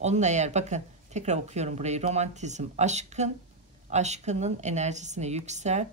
Onunla eğer bakın tekrar okuyorum burayı romantizm aşkın aşkının enerjisini yükselt.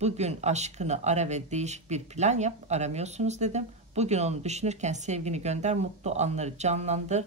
Bugün aşkını ara ve değişik bir plan yap. Aramıyorsunuz dedim. Bugün onu düşünürken sevgini gönder. Mutlu anları canlandır.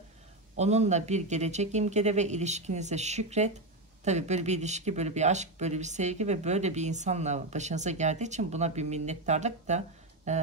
Onunla bir gelecek imgele ve ilişkinize şükret. Tabii böyle bir ilişki, böyle bir aşk, böyle bir sevgi ve böyle bir insanla başınıza geldiği için buna bir minnettarlık da e,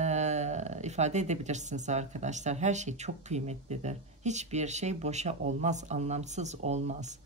ifade edebilirsiniz arkadaşlar. Her şey çok kıymetlidir. Hiçbir şey boşa olmaz, anlamsız olmaz.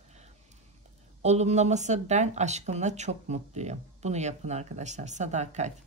Olumlaması ben aşkımla çok mutluyum. Bunu yapın arkadaşlar. Sadakat.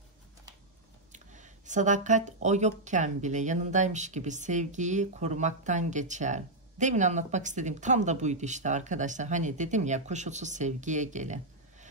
Sadakat o yokken bile yanındaymış gibi sevgiyi korumaktan geçer. Demin anlatmak istediğim tam da buydu işte arkadaşlar. Hani dedim ya koşulsuz sevgiye gelin.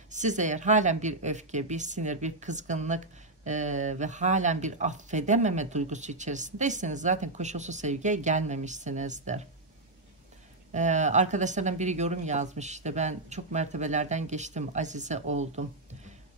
Siz eğer halen bir öfke, bir sinir, bir kızgınlık, e, ve halen bir affedememe duygusu içerisindeyseniz zaten koşulsuz sevgiye gelmemişsinizdir. Ee, arkadaşlardan biri yorum yazmış işte ben çok mertebelerden geçtim azize oldum.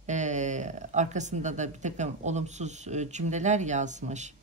Ee, arkasında da bir takım olumsuz e, cümleler yazmış.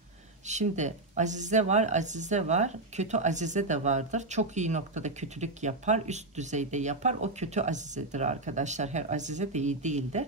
Şimdi azize var, azize var, kötü azize de vardır. Çok iyi noktada kötülük yapar, üst düzeyde yapar. O kötü azizedir arkadaşlar. Her azize de iyi değildir.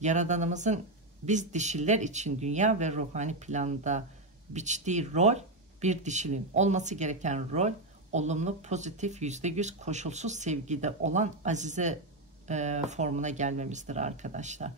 Yaradanımızın biz dişiler için dünya ve ruhani planda biçtiği rol bir dişinin olması gereken rol olumlu pozitif yüzde yüz koşulsuz sevgide olan azize e, formuna gelmemizdir arkadaşlar.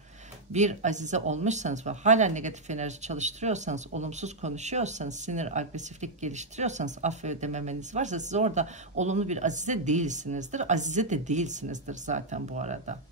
Bir azize olmuşsanız ve hala negatif enerji çalıştırıyorsanız, olumsuz konuşuyorsanız, sinir, agresiflik geliştiriyorsanız, affedememeniz varsa siz orada olumlu bir azize değilsinizdir. Azize de değilsinizdir zaten bu arada.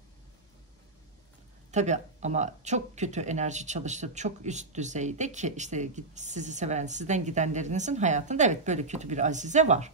Tabi ama çok kötü enerji çalıştırıp çok üst düzeyde ki işte sizi seven sizden gidenlerinizin hayatında evet böyle kötü bir azize var.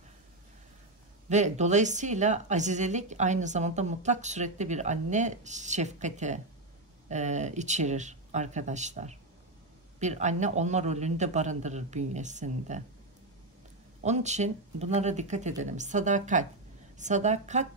Ve dolayısıyla azizelik aynı zamanda mutlak surette bir anne şefkati e, içerir arkadaşlar. Bir anne olma rolünü de barındırır bünyesinde. Onun için bunlara dikkat edelim. Sadakat. Sadakat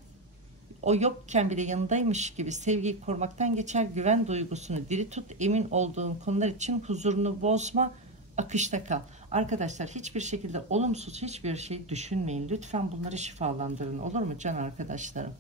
o yokken bile yanındaymış gibi sevgiyi korumaktan geçer. Güven duygusunu diri tut. Emin olduğun konular için huzurunu bozma. Akışta kal. Arkadaşlar hiçbir şekilde olumsuz hiçbir şey düşünmeyin. Lütfen bunları şifalandırın. Olur mu can arkadaşlarım?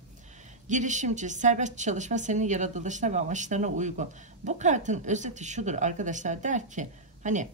Girişimci, serbest çalışma senin yaratılışına ve amaçlarına uygun. Bu kartın özeti şudur arkadaşlar der ki hani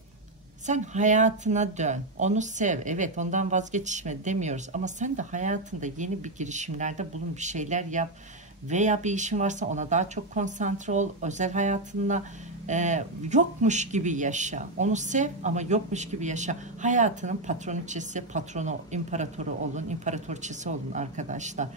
sen hayatına dön. Onu sev. Evet ondan vazgeçme demiyoruz. Ama sen de hayatında yeni bir girişimlerde bulun. Bir şeyler yap. Veya bir işin varsa ona daha çok konsantre ol. Özel hayatında e, yokmuş gibi yaşa. Onu sev ama yokmuş gibi yaşa. Hayatının patroniçesi, patronu, imparatoru olun. imparatorçesi olun arkadaşlar.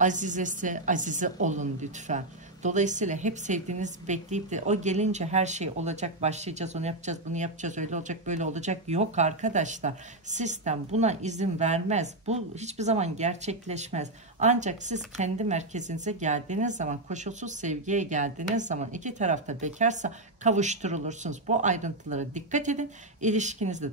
Azizesi, azize olun lütfen. Dolayısıyla hep sevdiğiniz bekleyip de o gelince her şey olacak başlayacağız onu yapacağız bunu yapacağız öyle olacak böyle olacak yok arkadaşlar. Sistem buna izin vermez. Bu hiçbir zaman gerçekleşmez. Ancak siz kendi merkezinize geldiğiniz zaman koşulsuz sevgiye geldiğiniz zaman iki tarafta bekarsa kavuşturulursunuz. Bu ayrıntılara dikkat edin. İlişkinizde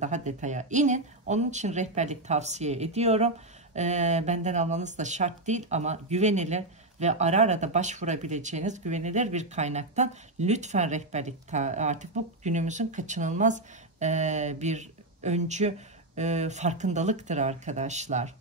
daha detaya inin. Onun için rehberlik tavsiye ediyorum. Ee, benden almanız da şart değil ama güvenilir ve ara ara da başvurabileceğiniz güvenilir bir kaynaktan lütfen rehberlik artık bu günümüzün kaçınılmaz e, bir öncü e, farkındalıktır arkadaşlar.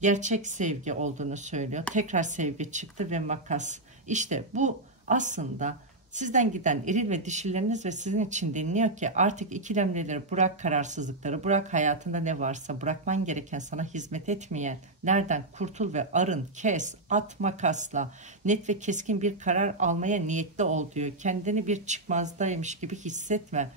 Gerçek sevgi olduğunu söylüyor. Tekrar sevgi çıktı ve makas. İşte bu aslında Sizden giden eril ve dişileriniz ve sizin için deniliyor ki artık ikilemleri bırak kararsızlıkları bırak hayatında ne varsa bırakman gereken sana hizmet etmeyen nereden kurtul ve arın kes at makasla net ve keskin bir karar almaya niyetli ol diyor. Kendini bir çıkmazdaymış gibi hissetme.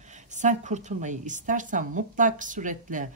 Sen kurtulmayı istersen mutlak suretle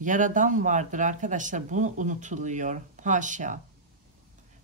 yaradan vardır arkadaşlar bunu unutuluyor haşa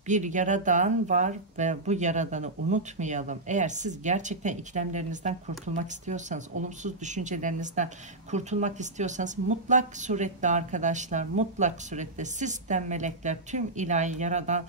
bir yaradan var ve bu yaradanı unutmayalım. Eğer siz gerçekten ikilemlerinizden kurtulmak istiyorsanız, olumsuz düşüncelerinizden kurtulmak istiyorsanız mutlak surette arkadaşlar, mutlak surette sistem melekler, tüm ilahi yaradan,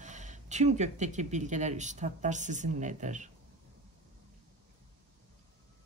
tüm gökteki bilgeler, üstadlar sizinledir.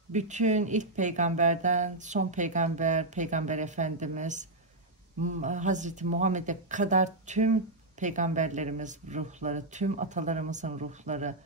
Bütün ilk peygamberden son peygamber, peygamber efendimiz, Hazreti Muhammed'e kadar tüm peygamberlerimiz ruhları, tüm atalarımızın ruhları,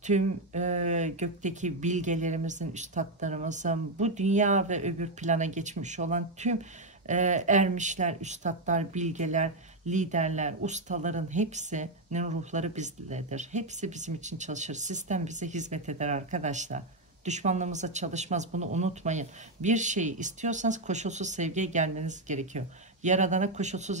tüm e, gökteki bilgelerimizin, üstadlarımızın, bu dünya ve öbür plana geçmiş olan tüm e, ermişler, üstadlar, bilgeler, liderler, ustaların hepsinin ruhları bizdedir. Hepsi bizim için çalışır. Sistem bize hizmet eder arkadaşlar. Düşmanlığımıza çalışmaz bunu unutmayın. Bir şeyi istiyorsanız koşulsuz sevgiye gelmeniz gerekiyor. Yaradana koşulsuz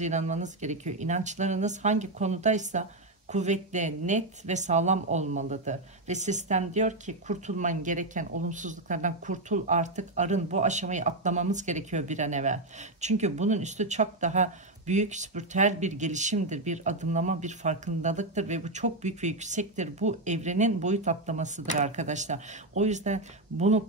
inanmanız gerekiyor. İnançlarınız hangi konudaysa kuvvetli, net ve sağlam olmalıdır. Ve sistem diyor ki kurtulman gereken olumsuzluklardan kurtul artık arın bu aşamayı atlamamız gerekiyor bir an evvel. Çünkü bunun üstü çok daha büyük spiritüel bir gelişimdir, bir adımlama, bir farkındalıktır ve bu çok büyük ve yüksektir. Bu evrenin boyut atlamasıdır arkadaşlar. O yüzden bunu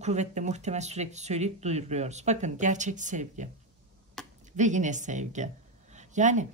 kuvvetle muhtemel sürekli söyleyip duyuruyoruz. Bakın gerçek sevgi ve yine sevgi. Yani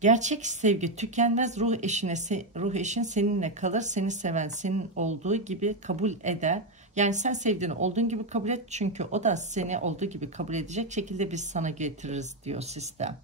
gerçek sevgi tükenmez ruh eşine ruh eşin seninle kalır seni seven senin olduğu gibi kabul eder. Yani sen sevdiğini olduğun gibi kabul et çünkü o da seni olduğu gibi kabul edecek şekilde biz sana getiririz diyor sistem.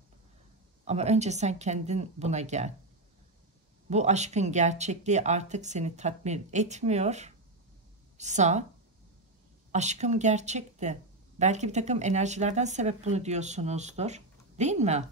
Ama önce sen kendin buna gel. Bu aşkın gerçekliği artık seni tatmin etmiyor. Sa aşkım gerçekti. Belki bir takım enerjilerden sebep bunu diyorsunuzdur. Değil mi?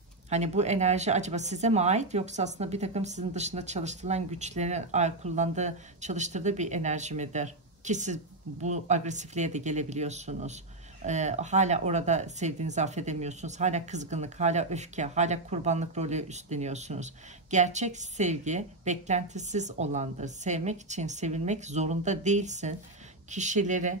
Hani bu enerji acaba size mi ait yoksa aslında bir takım sizin dışında çalıştırılan güçleri kullandığı, çalıştırdığı bir enerji midir? Ki siz bu agresifliğe de gelebiliyorsunuz. Ee, hala orada sevdiğinizi affedemiyorsunuz. Hala kızgınlık, hala öfke, hala kurbanlık rolü üstleniyorsunuz. Gerçek sevgi beklentisiz olandır. Sevmek için sevilmek zorunda değilsin. Kişileri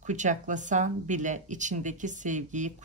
kucaklasan bile içindeki sevgiyi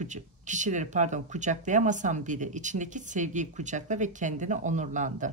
kişileri pardon kucaklayamasan bile içindeki sevgiyi kucakla ve kendini onurlandır.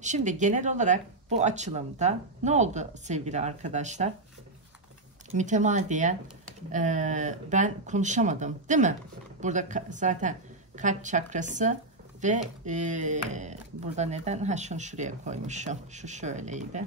Şimdi genel olarak bu açılımda ne oldu sevgili arkadaşlar? Mütemadiyen e, ben konuşamadım değil mi? Burada zaten kalp çakrası ve e, burada neden? Ha şunu şuraya koymuşum. Şu şöyleydi.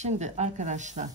Şimdi arkadaşlar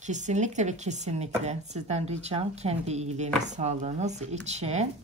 kesinlikle ve kesinlikle sizden ricam kendi iyiliğini sağlığınız için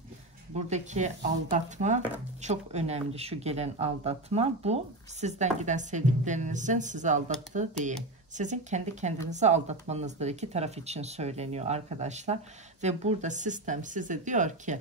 buradaki aldatma çok önemli şu gelen aldatma. Bu sizden giden sevdiklerinizin sizi aldattığı değil sizin kendi kendinizi aldatmanızdır. İki taraf için söyleniyor arkadaşlar. Ve burada sistem size diyor ki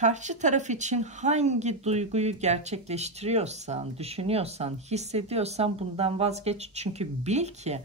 karşı taraf için hangi duyguyu gerçekleştiriyorsan düşünüyorsan hissediyorsan bundan vazgeç çünkü bil ki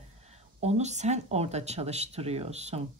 onu sen orada çalıştırıyorsun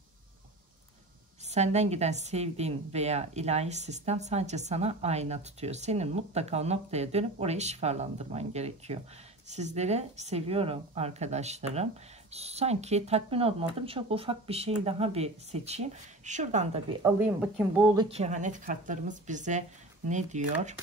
senden giden sevdiğin veya ilahi sistem sadece sana ayna tutuyor. Senin mutlaka o noktaya dönüp orayı şifalandırman gerekiyor. Sizleri seviyorum arkadaşlarım. Sanki tatmin olmadım. Çok ufak bir şey daha bir seçeyim. Şuradan da bir alayım. Bakın boğulu kehanet kartlarımız bize ne diyor?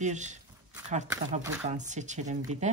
Bir kart daha buradan seçelim bir de.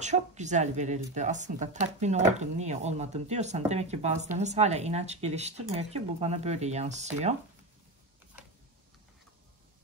Çok güzel verildi. Aslında tatmin oldum niye olmadım diyorsan demek ki bazılarınız hala inanç geliştirmiyor ki bu bana böyle yansıyor.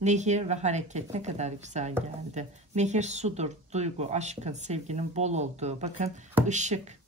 Nehir ve hareket ne kadar güzel geldi. Nehir sudur, duygu, aşkın, sevginin bol olduğu. Bakın ışık,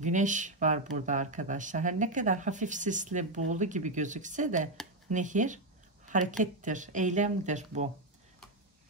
güneş var burada arkadaşlar. Her ne kadar hafif sisli, boğulu gibi gözükse de nehir harekettir, eylemdir bu.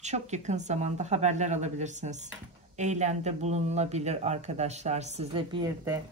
Çok yakın zamanda haberler alabilirsiniz. Eylemde bulunulabilir arkadaşlar. Size bir de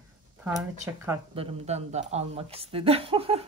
tanrıça kartlarımdan da almak istedim.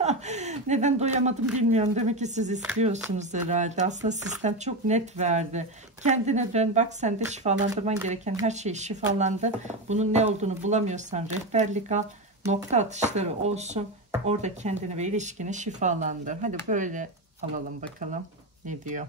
Neden doyamadım bilmiyorum. Demek ki siz istiyorsunuz herhalde. Aslında sistem çok net verdi. Kendine dön bak sen de şifalandırman gereken her şey şifalandı. Bunun ne olduğunu bulamıyorsan rehberlik al. Nokta atışları olsun. Orada kendini ve ilişkini şifalandır. Hadi böyle alalım bakalım ne diyor.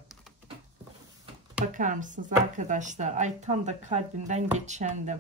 Bakar mısınız arkadaşlar? Ay tam da kalbinden geçendim.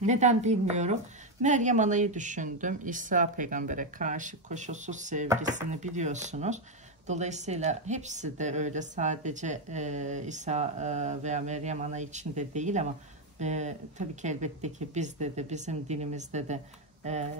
Neden bilmiyorum. Meryem Ana'yı düşündüm. İsa peygambere karşı koşulsuz sevgisini biliyorsunuz. Dolayısıyla hepsi de öyle sadece e, İsa e, veya Meryem Ana için de değil ama e, tabii ki elbette ki bizde de bizim dinimizde de e,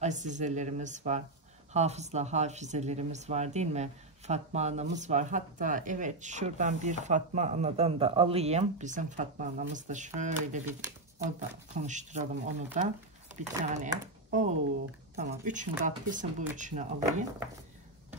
azizelerimiz var. Hafızla hafizelerimiz var değil mi? Fatma anamız var. Hatta evet şuradan bir Fatma anadan da alayım. Bizim Fatma anamız da şöyle bir o da konuşturalım onu da. Bir tane. Oo tamam. Üçünü de attıysa bu üçünü alayım.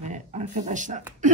Ve arkadaşlar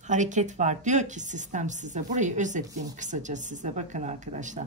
hareket var. Diyor ki sistem size. Burayı özetleyeyim kısaca size. Bakın arkadaşlar.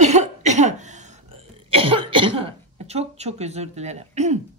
çok çok özür dilerim.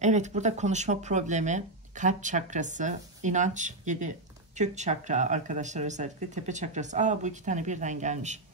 Evet burada konuşma problemi, kalp çakrası, inanç, yedi kök çakra arkadaşlar özellikle tepe çakrası. Aa bu iki tane birden gelmiş.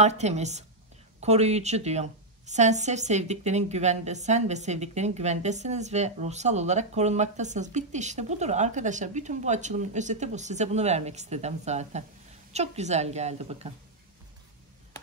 Artemis koruyucu diyor. Sen sev sevdiklerin güvende, sen ve sevdiklerin güvendesiniz ve ruhsal olarak korunmaktasınız. Bitti işte budur arkadaşlar. Bütün bu açılımın özeti bu. Size bunu vermek istedim zaten. Çok güzel geldi bakın.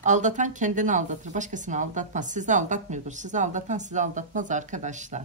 Aldatan kendini aldatır. Başkasını aldatmaz. Sizi aldatmıyordur. Sizi aldatan sizi aldatmaz arkadaşlar.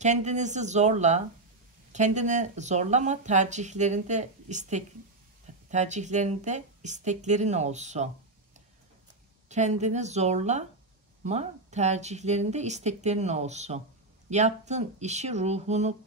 Kendinizi zorla, kendini zorlama tercihlerinde istek tercihlerinde isteklerin olsun. Kendini zorlama tercihlerinde isteklerin olsun. Yaptığın işi ruhunu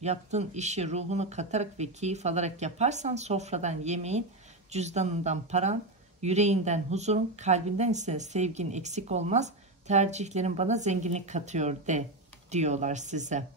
yaptığın işi ruhunu katarak ve keyif alarak yaparsan sofradan yemeğin, cüzdanından paran, Yüreğinden huzurun, kalbinden ise sevgin eksik olmaz. Tercihlerin bana zenginlik katıyor de diyorlar size.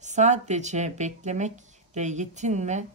Sadece beklemekle yetinme.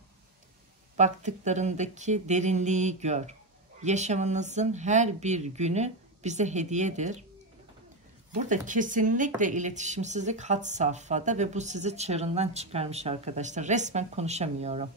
Baktıklarındaki derinliği gör. Yaşamınızın her bir günü bize hediyedir. Burada kesinlikle iletişimsizlik hat safhada ve bu sizi çığırından çıkarmış arkadaşlar. Resmen konuşamıyorum.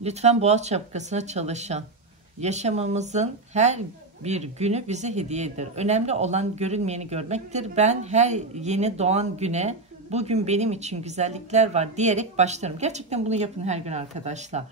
Lütfen boğaz çapkasına çalışın. Yaşamamızın her bir günü bize hediyedir. Önemli olan görünmeyeni görmektir. Ben her yeni doğan güne bugün benim için güzellikler var diyerek başlarım. Gerçekten bunu yapın her gün arkadaşlar.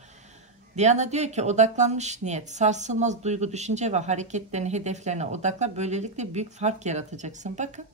Diana diyor ki odaklanmış niyet, sarsılmaz duygu, düşünce ve hareketlerini, hedeflerine odakla. Böylelikle büyük fark yaratacaksın. Bakın.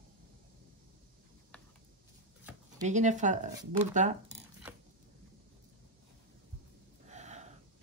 Ve yine burada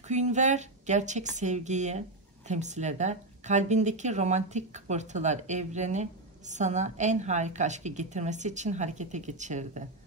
Queenver gerçek sevgiyi temsil eder. Kalbindeki romantik kıpırtılar evreni sana en harika aşkı getirmesi için harekete geçirdi.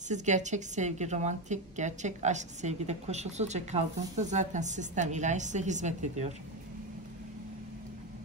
Siz gerçek sevgi, romantik, gerçek aşk sevgide koşulsuzca kaldığınızda zaten sistem ilahi size hizmet ediyor.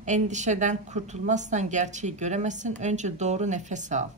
Endişeden kurtulmazsan gerçeği göremezsin. Önce doğru nefes al.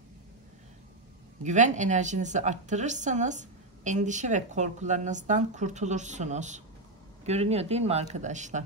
Güven enerjinizi arttırırsanız endişe ve korkularınızdan kurtulursunuz. Görünüyor değil mi arkadaşlar?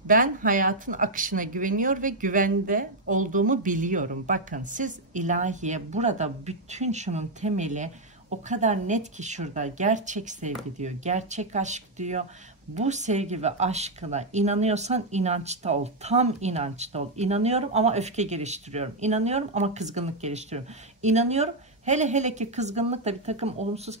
Ben hayatın akışına güveniyor ve güvende olduğumu biliyorum. Bakın siz ilahiye burada bütün şunun temeli o kadar net ki şurada gerçek sevgi diyor, gerçek aşk diyor. Bu sevgi ve aşkına inanıyorsan inançta ol, tam inançta ol. İnanıyorum ama öfke geliştiriyorum. İnanıyorum ama kızgınlık geliştiriyorum. İnanıyorum hele hele ki kızgınlıkla bir takım olumsuz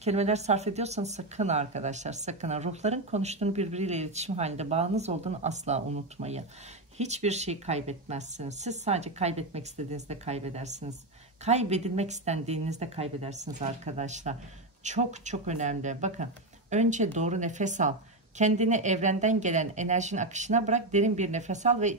kelimeler sarf ediyorsanız sakın arkadaşlar sakın. Ruhların konuştuğunu birbiriyle iletişim halinde bağınız olduğunu asla unutmayın. Hiçbir şey kaybetmezsiniz. Siz sadece kaybetmek istediğinizde kaybedersiniz. Kaybedilmek istendiğinizde kaybedersiniz arkadaşlar. Çok çok önemli. Bakın önce doğru nefes al. Kendini evrenden gelen enerjinin akışına bırak. Derin bir nefes al ve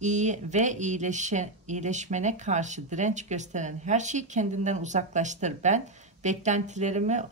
iyi ve iyileşe, iyileşmene karşı direnç gösteren her şeyi kendinden uzaklaştır. Ben beklentilerimi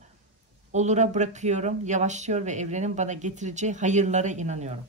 olura bırakıyorum. Yavaşlıyor ve evrenin bana getireceği hayırlara inanıyorum.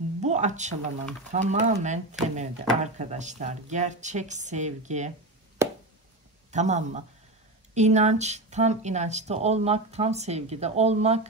Bu açılımın tamamen temeli arkadaşlar. Gerçek sevgi, Tamam mı? İnanç, tam inançta olmak, tam sevgide olmak,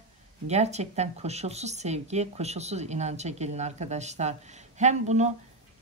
gerçekten koşulsuz sevgiye, koşulsuz inanca gelin arkadaşlar. Hem bunu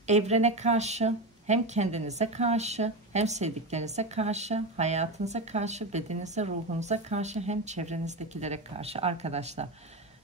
evrene karşı, hem kendinize karşı, hem sevdiklerinize karşı, hayatınıza karşı, bedeninize, ruhunuza karşı, hem çevrenizdekilere karşı arkadaşlar.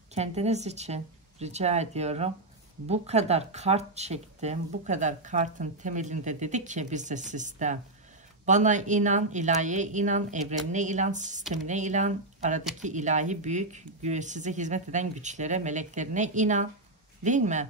Kendiniz için rica ediyorum. Bu kadar kart çektim. Bu kadar kartın temelinde dedi ki bize sistem bana inan, ilahiye inan, evrenine inan, sistemine inan, aradaki ilahi büyük, size hizmet eden güçlere, meleklerine inan. Değil mi?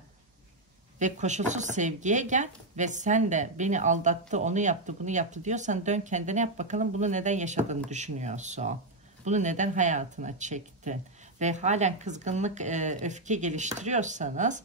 Ve koşulsuz sevgiye gel ve sen de beni aldattı, onu yaptı, bunu yaptı diyorsan dön kendine yap bakalım bunu neden yaşadığını düşünüyorsun. Bunu neden hayatına çektin? Ve halen kızgınlık, e, öfke geliştiriyorsanız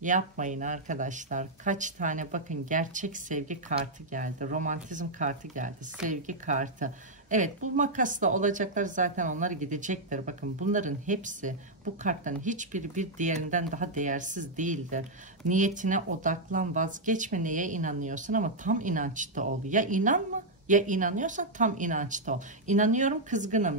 Yapmayın arkadaşlar. Kaç tane bakın gerçek sevgi kartı geldi. Romantizm kartı geldi. Sevgi kartı. Evet bu makasla olacaklar zaten onlar gidecektir. Bakın bunların hepsi bu kartların hiçbiri bir diğerinden daha değersiz değildir. Niyetine odaklan vazgeçme neye inanıyorsun ama tam inançta ol. Ya inanma ya inanıyorsan tam inançta ol. İnanıyorum kızgınım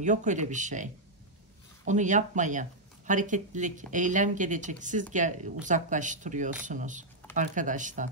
yok öyle bir şey. Onu yapmayın hareketlilik, eylem gelecek. Siz uzaklaştırıyorsunuz arkadaşlar.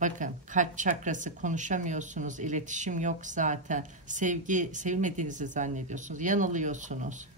Bakın kalp çakrası konuşamıyorsunuz. iletişim yok zaten. Sevgi sevmediğinizi zannediyorsunuz. Yanılıyorsunuz.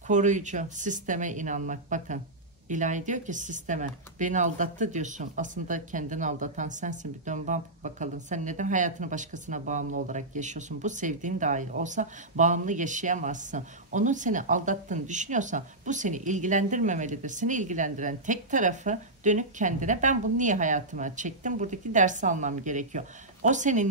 Koruyucu sisteme inanmak. Bakın İlahi diyor ki sisteme beni aldattı diyorsun. Aslında kendini aldatan sensin. Bir dön bakalım. Sen neden hayatını başkasına bağımlı olarak yaşıyorsun? Bu sevdiğin dahil olsa bağımlı yaşayamazsın. Onun seni aldattığını düşünüyorsan bu seni ilgilendirmemelidir. Seni ilgilendiren tek tarafı dönüp kendine ben bunu niye hayatıma çektim? Buradaki dersi almam gerekiyor. O seni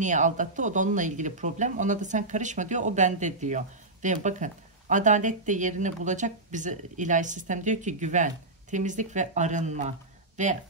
niye aldattı? O da onunla ilgili problem. Ona da sen karışma diyor. O bende diyor. Ve bakın adalet de yerini bulacak bize ilahi sistem diyor ki güven temizlik ve arınma ve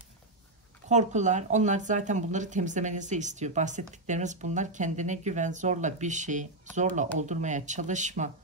korkular onlar zaten bunları temizlemenizi istiyor. Bahsettiklerimiz bunlar kendine güven zorla bir şeyi zorla oldurmaya çalışma.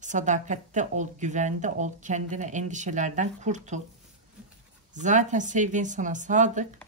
Sadakatte ol, güvende ol, kendine endişelerden kurtul. Zaten sevdiğin sana sadık.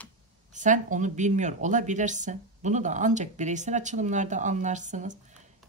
Sen onu bilmiyor olabilirsin. Bunu da ancak bireysel açılımlarda anlarsınız.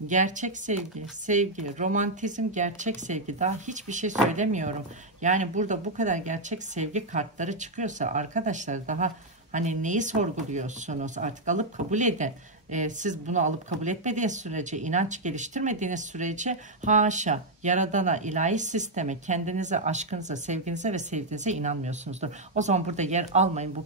Gerçek sevgi, sevgi, romantizm, gerçek sevgi. Daha hiçbir şey söylemiyorum. Yani burada bu kadar gerçek sevgi kartları çıkıyorsa arkadaşlar daha hani neyi sorguluyorsunuz? Artık alıp kabul edin. Ee, siz bunu alıp kabul etmediğiniz sürece, inanç geliştirmediğiniz sürece haşa, yaradana, ilahi sisteme, kendinize, aşkınıza, sevginize ve sevdiğinize inanmıyorsunuzdur. O zaman burada yer almayın. Bu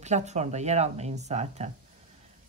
platformda yer almayın zaten.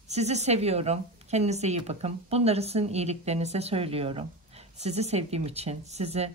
Sizi seviyorum. Kendinize iyi bakın. Bunları sizin iyiliklerinize söylüyorum. Sizi sevdiğim için, sizi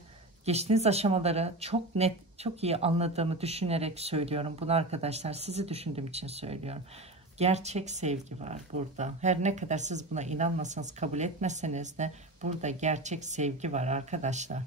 geçtiğiniz aşamaları çok net, çok iyi anladığımı düşünerek söylüyorum. Bunu arkadaşlar sizi düşündüğüm için söylüyorum. Gerçek sevgi var burada. Her ne kadar siz buna inanmasanız, kabul etmeseniz de burada gerçek sevgi var arkadaşlar.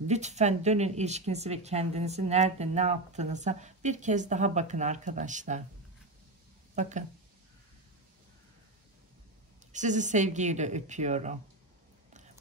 Lütfen dönün ilişkinizi ve kendinizi nerede ne yaptığınıza bir kez daha bakın arkadaşlar. Bakın. Sizi sevgiyle öpüyorum.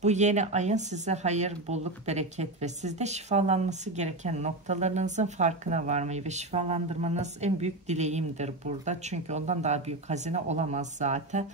Bu yeni ayın size hayır, bolluk, bereket ve sizde şifalanması gereken noktalarınızın farkına varmayı ve şifalandırmanız en büyük dileğimdir burada. Çünkü ondan daha büyük hazine olamaz zaten.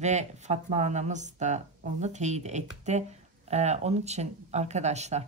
Ve Fatma anamız da onu teyit etti. Ee, onun için arkadaşlar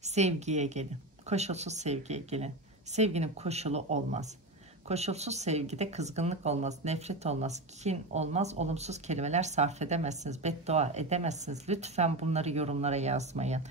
sevgiye gelin. Koşulsuz sevgiye gelin. Sevginin koşulu olmaz. Koşulsuz sevgide kızgınlık olmaz, nefret olmaz, kin olmaz, olumsuz kelimeler sarf edemezsiniz, beddua edemezsiniz. Lütfen bunları yorumlara yazmayın.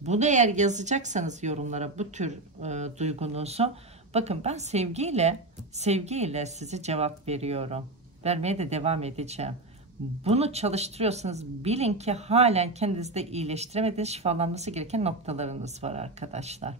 Bunu eğer yazacaksanız yorumlara bu tür e, duygunuzu, bakın ben sevgiyle, sevgiyle size cevap veriyorum. Vermeye de devam edeceğim. Bunu çalıştırıyorsanız bilin ki halen kendinizde iyileştiremediğiniz şifalanması gereken noktalarınız var arkadaşlar.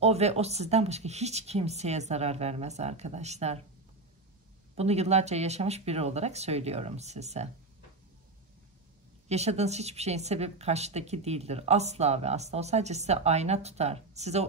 O ve o sizden başka hiç kimseye zarar vermez arkadaşlar. Bunu yıllarca yaşamış biri olarak söylüyorum size. Yaşadığınız hiçbir şeyin sebebi karşıdaki değildir. Asla ve asla. O sadece size ayna tutar. Size e,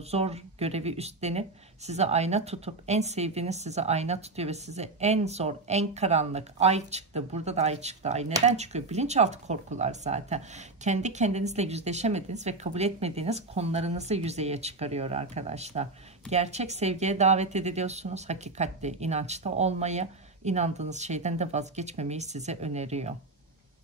zor görevi üstlenip size ayna tutup en sevdiğiniz size ayna tutuyor ve size en zor, en karanlık ay çıktı. Burada da ay çıktı. Ay neden çıkıyor? Bilinçaltı korkular zaten. Kendi kendinizle yüzleşemediğiniz ve kabul etmediğiniz konularınızı yüzeye çıkarıyor arkadaşlar. Gerçek sevgiye davet ediliyorsunuz. Hakikatte, inançta olmayı, inandığınız şeyden de vazgeçmemeyi size öneriyor.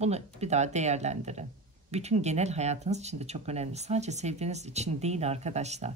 Bunu bir daha değerlendirin. Bütün genel hayatınız için de çok önemli. Sadece sevdiğiniz için değil arkadaşlar.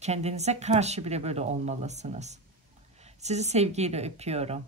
Kendinize karşı bile böyle olmalısınız. Sizi sevgiyle öpüyorum.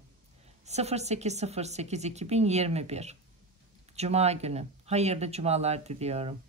08.08.2021 Cuma günü. Hayırlı cumalar diliyorum.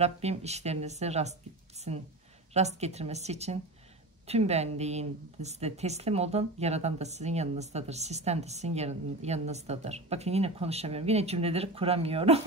Rabbim işlerinizi rast gitsin, rast getirmesi için tüm benliğinizde teslim olun. Yaradan da sizin yanınızdadır. Sistem de sizin yanınızdadır. Bakın yine konuşamıyorum. Yine cümleleri kuramıyorum.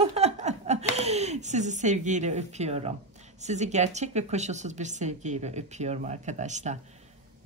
Sizi sevgiyle öpüyorum. Sizi gerçek ve koşulsuz bir sevgiyle öpüyorum arkadaşlar.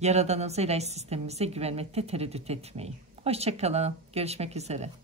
Yaradanımıza ilahi sistemimize güvenmekte tereddüt etmeyin. Hoşçakalın. Görüşmek üzere.